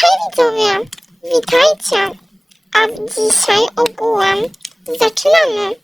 Hej widzowie, witajcie. A dzisiaj ogółem zaczynamy.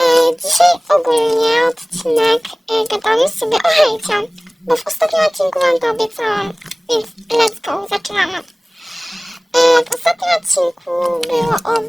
E, dzisiaj ogólnie odcinek e, gadamy sobie o hejcie, bo w ostatnim odcinku wam to obiecałam, więc let's go, zaczynamy. E, w ostatnim odcinku było o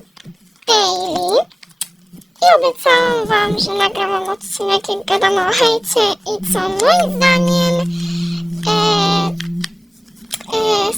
Daily i obiecałam wam, że nagrałam odcinek jak gadamy o hejcie i co moim zdaniem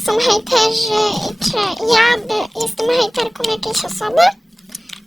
są hejterzy i czy ja by, jestem hejterką jakiejś osoby?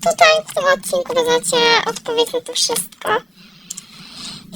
Tutaj w tym odcinku poznacie odpowiedź na to wszystko.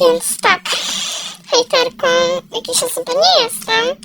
Więc tak, hejterką jakiejś osoby nie jestem.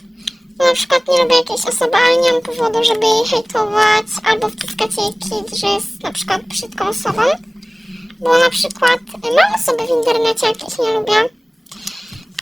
Na przykład nie lubię jakiejś osoby, ale nie mam powodu, żeby jej hejtować albo wciskać jej kit, że jest na przykład brzydką osobą. Bo na przykład mam osoby w internecie, jakieś nie lubię.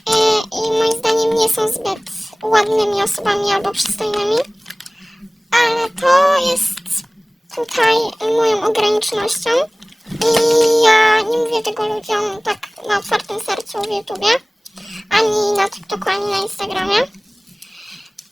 E, I moim zdaniem nie są zbyt ładnymi osobami albo przystojnymi. Ale to jest tutaj moją ogranicznością. I ja nie mówię tego ludziom tak na otwartym sercu w YouTubie, ani na TikToku, ani na Instagramie.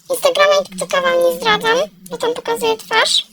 Instagrama i TikToka wam nie zdradzam, bo tam pokazuję twarz.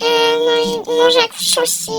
E, No i może jak w przyszłości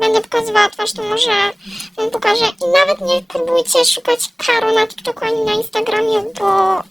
będę pokazywała twarz, to może wam pokażę. I nawet nie próbujcie szukać Karo na TikToku ani na Instagramie, bo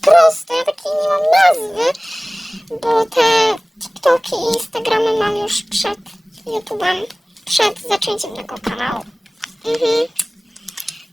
prosto, ja takiej nie mam nazwy, bo te TikToki i Instagramy mam już przed YouTube'em, przed zaczęciem tego kanału. Mhm.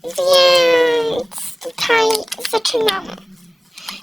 Więc tutaj zaczynamy.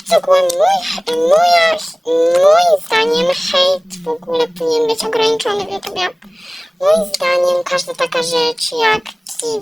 W ogóle mój, moja, moim zdaniem hejt w ogóle powinien być ograniczony w YouTubie. Moim zdaniem każda taka rzecz jak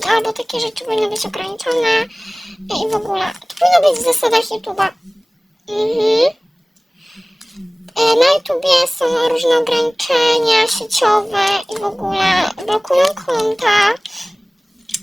albo takie rzeczy powinny być ograniczone i w ogóle to powinno być w zasadach YouTube'a. Mhm. E, Na YouTubie są różne ograniczenia sieciowe i w ogóle blokują konta.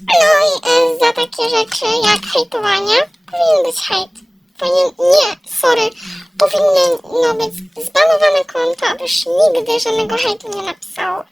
No i e, za takie rzeczy jak hejtowanie powinien być hejt. Powinien, nie, sorry, powinno być zbanowane konto, aby już nigdy żadnego hejtu nie napisało.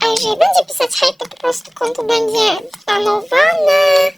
A jeżeli będzie pisać hejt, to po prostu konto będzie banowane.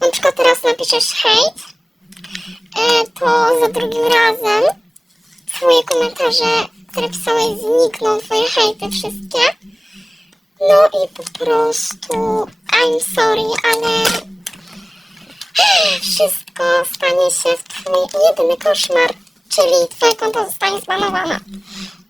Na przykład teraz napiszesz hejt, e, to za drugim razem twoje komentarze, które pisałeś, znikną, twoje hejty wszystkie. No i po prostu I'm sorry, ale wszystko stanie się w twój jedyny koszmar, czyli twoje konto zostanie zbanowane.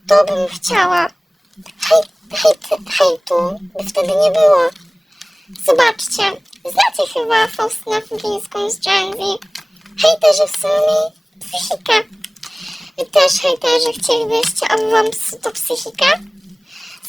To bym chciała. Hejt, hejt, hejtu by wtedy nie było. Zobaczcie, znacie chyba Faustynę Fugińską z Gen. Hejterzy w sumie psychikę. Wy też hejterzy chcielibyście, aby wam psuto psychikę?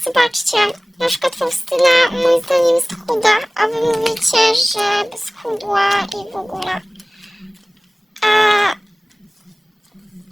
Zobaczcie, na przykład Faustyna moim zdaniem jest chuda, a wy mówicie, że schudła i w ogóle. A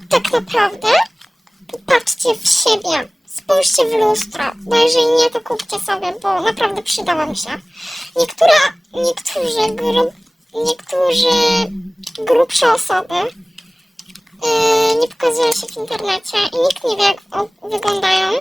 tak naprawdę patrzcie w siebie, spójrzcie w lustro, bo jeżeli nie, to kupcie sobie, bo naprawdę przyda wam się. Niektóre, niektórzy, gru, niektórzy grubsze osoby yy, nie pokazują się w internecie i nikt nie wie, jak wyglądają,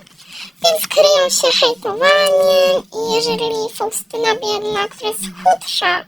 więc kryją się hejtowaniem i jeżeli Faustyna Biedna, która jest chudsza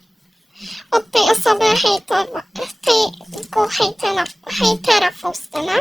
od tej osoby hejtowa, tego hejtera, hejtera Faustyna,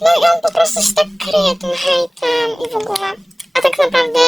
no i on po prostu się tak kryje tym hejtem i w ogóle, a tak naprawdę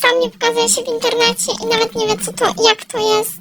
sam nie pokazuje się w internecie i nawet nie wie co to, jak to jest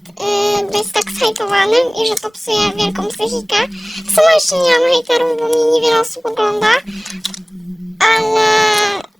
yy, być tak zhejtowanym i że to psuje wielką psychikę. Sama jeszcze nie mam hejterów, bo mnie niewiele osób ogląda, ale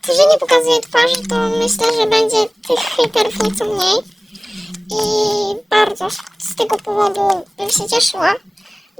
to, że nie pokazuje twarzy, to myślę, że będzie tych hejterów nieco mniej. I bardzo z tego powodu bym się cieszyła,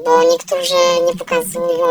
bo niektórzy nie pokazują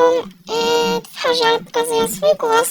e, twarzy, ale pokazują swój głos,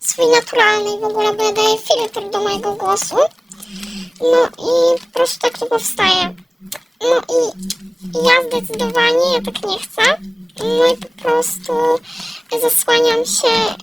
swój naturalny i w ogóle, daję filtr do mojego głosu. No i po prostu tak to powstaje. No i ja zdecydowanie, ja tak nie chcę. No i po prostu zasłaniam się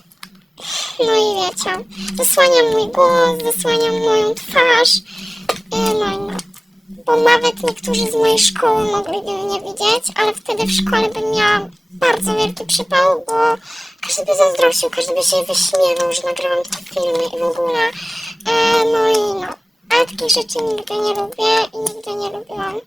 no i wiecie, zasłaniam mój głos, zasłaniam moją twarz. E, No i no. Bo nawet niektórzy z mojej szkoły mogliby mnie widzieć, ale wtedy w szkole bym miała bardzo wielki przypał, bo każdy by zazdrościł, każdy by się wyśmiewał, że nagrywam takie filmy i w ogóle. E, no i no. Ale takich rzeczy nigdy nie lubię i nigdy nie lubiłam.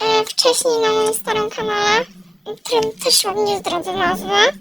E, wcześniej na moim starym kanale którym też ładnie zdradzę nazwę.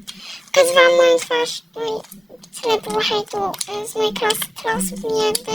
Pokazywałam moją twarz, no i tyle było hejtu e, z mojej klasy, tyle osób mnie jakby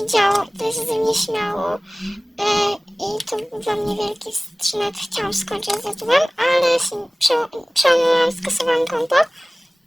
widziało, to się ze mnie śmiało. E, i to był dla mnie wielki nawet chciałam skończyć z YouTube'em, ale się prze- przełamałam, skasowałam konto,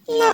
no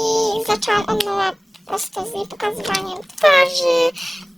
i zaczęłam od nowa po prostu z niepokazywaniem twarzy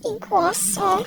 i głosu,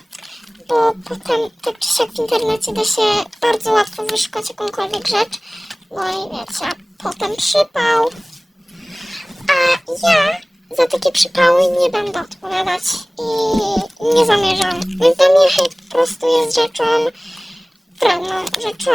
bo potem tak czy siak w internecie da się bardzo łatwo wyszukać jakąkolwiek rzecz, no i wiecie, potem przypał, a ja za takie przypały nie będę odpowiadać i nie zamierzam. Więc dla mnie hejt po prostu jest rzeczą prawną, rzeczą,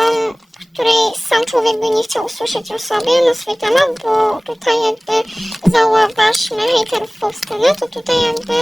której sam człowiek by nie chciał usłyszeć o sobie na swój temat, bo tutaj jakby zauważmy hejterów Polsce, no to tutaj jakby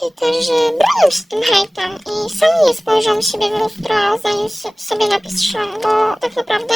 hejterzy bronią się tym hejtem i sami nie spojrzą siebie w lustro, zanim sobie napiszą, bo tak naprawdę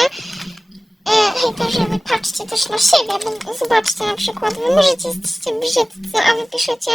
e, hejterzy, wy patrzcie też na siebie, bo zobaczcie na przykład, wy możecie jesteście brzydcy, a wy piszecie,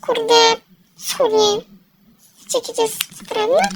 kurde, schudnij. Wiecie, to jest wredne?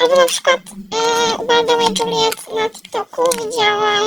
Albo na przykład e, u Juliet na TikToku widziałam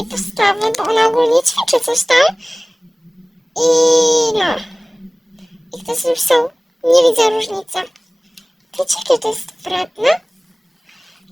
i postawy, bo ona ogólnie ćwiczy coś tam i no. I ktoś napisał, nie widzę różnicy. Wiecie, jakie to jest wredne?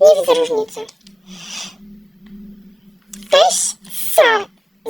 Nie widzę różnicy weź sam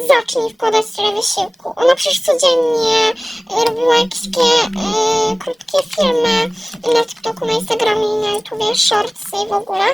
zacznij wkładać tyle wysiłku. Ona przecież codziennie e, robiła jakieś takie e, krótkie filmy na TikToku, na Instagramie i na YouTubie, shortsy i w ogóle,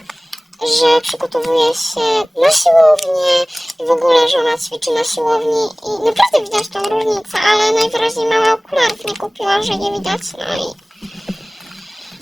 że przygotowuje się na siłownię i w ogóle, że ona ćwiczy na siłowni i naprawdę widać tą różnicę, ale najwyraźniej mała okularów nie kupiła, że nie widać, no i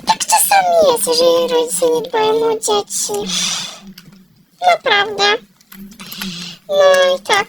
tak czasami jest, jeżeli rodzice nie dbają o dzieci. Naprawdę. No i tak,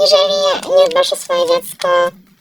jeżeli nie dbasz o swoje dziecko,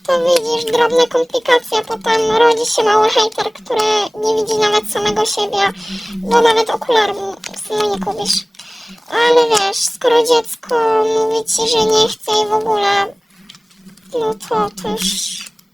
to widzisz drobne komplikacje, potem rodzi się mały hejter, który nie widzi nawet samego siebie, bo nawet okularów no nie kupisz. Ale wiesz, skoro dziecko mówi ci, że nie chce i w ogóle, no to, to już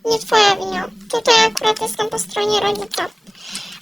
nie twoja wina. Tutaj akurat jestem po stronie rodzica.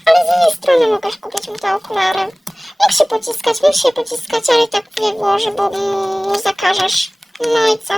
Ale z jednej strony mogę kupić mu te okulary. Jak się pociskać, mógł się pociskać, ale tak nie włoży, bo mu zakażesz. No i co?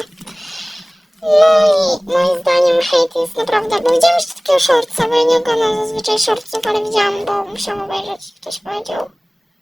No i moim zdaniem hejt jest naprawdę, bo widziałam jeszcze takiego shortsa, bo ja nie oglądam zazwyczaj shortsów, ale widziałam, bo musiałam obejrzeć. Ktoś powiedział,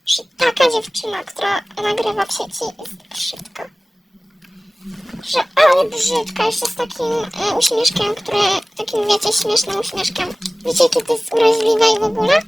że taka dziewczyna, która nagrywa w sieci jest brzydka. Że ale brzydka, jeszcze z takim e, uśmieszkiem, które, takim wiecie, śmiesznym uśmieszkiem. Wiecie, jakie to jest uraźliwe i w ogóle?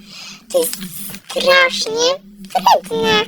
To jest strasznie wredne.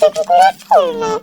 To w ogóle wolno.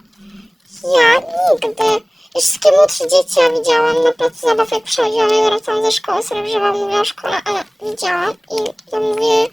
Ja nigdy. Już wszystkie młodsze dzieci ja widziałam na placu zabaw, jak przychodziłam i wracałam ze szkoły, wzięłam, mówię o szkole, ale widziałam i ja mówię,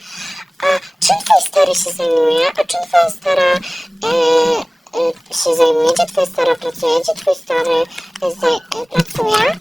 a czym twój stary się zajmuje? A czym twoja stara się zajmuje? Gdzie twoja stara pracuje? Gdzie twój stary e, e, pracuje?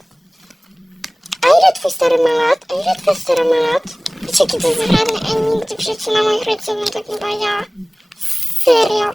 A ile twój stary ma lat? A ile twoja stara ma lat? Wiecie, wredne? Ej, nigdy w życiu na moich bym tak nie powiedziała. Serio.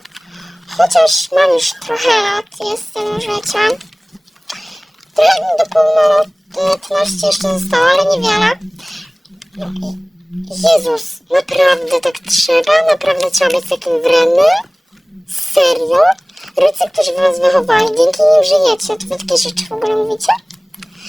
Chociaż mam już trochę lat, jestem już wiecie. Trochę do pełnoletności jeszcze zostało, ale niewiele. No i Jezus, naprawdę tak trzeba? Naprawdę trzeba być takim wrednym? Serio? Rodzice, którzy was wychowali, dzięki nim żyjecie, to wy takie rzeczy w ogóle mówicie?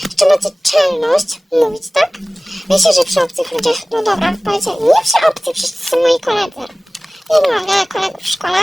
Jeszcze macie czelność mówić, tak? Wiecie, że przy obcych ludziach, no dobra, powiecie, nie przy obcych, przecież to są moi koledzy. Nie mam wiele kolegów w szkole,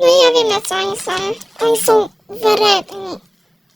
no i ja wiem, na co oni są. Oni są wredni.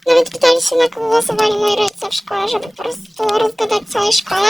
Nawet pytali się, na kogo głosowali moi rodzice w szkole, żeby po prostu rozgadać całej szkole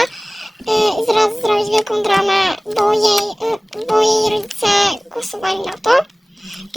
yy, i zaraz zrobić wielką dramę, bo jej, yy, bo jej rodzice głosowali na to.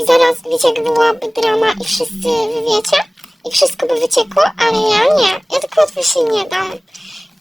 I zaraz, wiecie, jak byłaby drama i wszyscy wy wiecie? I wszystko by wyciekło, ale ja nie. Ja tak łatwo się nie dam.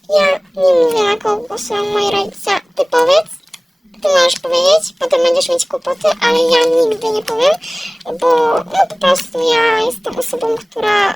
Ja nie mówię, na kogo głosują moi rodzice. Ty powiedz, ty możesz powiedzieć, potem będziesz mieć kłopoty, ale ja nigdy nie powiem, bo no, po prostu ja jestem osobą, która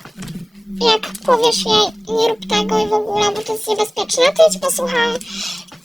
jak powiesz jej nie rób tego i w ogóle, bo to jest niebezpieczne, to ja cię posłucham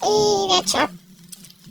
i wiecie.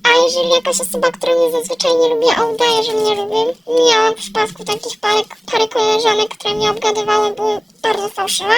A jeżeli jakaś osoba, która mnie zazwyczaj nie lubi, a udaje, że mnie lubi, miałam w przypadku takich parę, parę koleżanek, które mnie obgadywały, były bardzo fałszywe.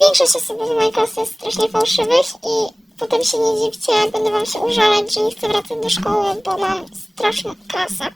Większość osób z mojej klasy jest strasznie fałszywych i potem się nie dziwcie, jak będę wam się użalać, że nie chcę wracać do szkoły, bo mam straszną klasę.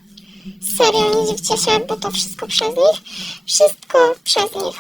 Serio, nie dziwcie się, bo to wszystko przez nich. Wszystko przez nich.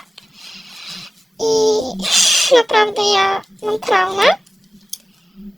I naprawdę ja mam traumę.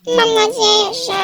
Mam nadzieję, że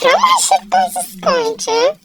trauma się końcu skończy.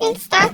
Więc tak,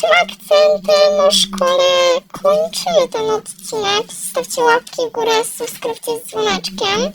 tym akcentem o szkole kończymy ten odcinek. Zostawcie łapki w górę, subskrypcję z dzwoneczkiem.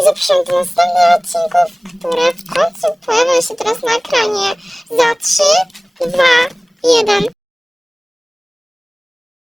I zapraszam do następnych odcinków, które w końcu pojawią się teraz na ekranie. Za 3, 2, 1.